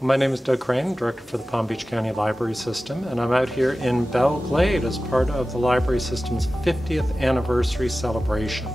My name is Doug Crane, Director for the Palm Beach County Library System, and I'm out here in Belle Glade as part of the Library System's 50th anniversary celebration.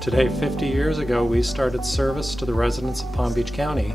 Today, 50 years ago, we started service to the residents of Palm Beach County,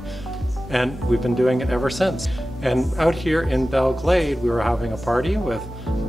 and we've been doing it ever since. And out here in Belle Glade, we were having a party with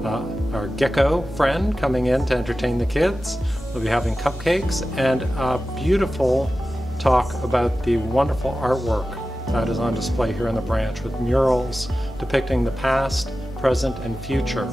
uh, our gecko friend coming in to entertain the kids. We'll be having cupcakes and a beautiful talk about the wonderful artwork that is on display here in the branch with murals depicting the past, present, and future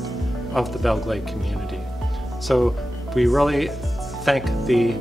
of the Belle Glade community. So we really thank the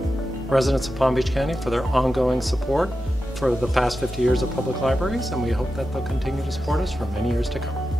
residents of Palm Beach County for their ongoing support for the past 50 years of public libraries, and we hope that they'll continue to support us for many years to come.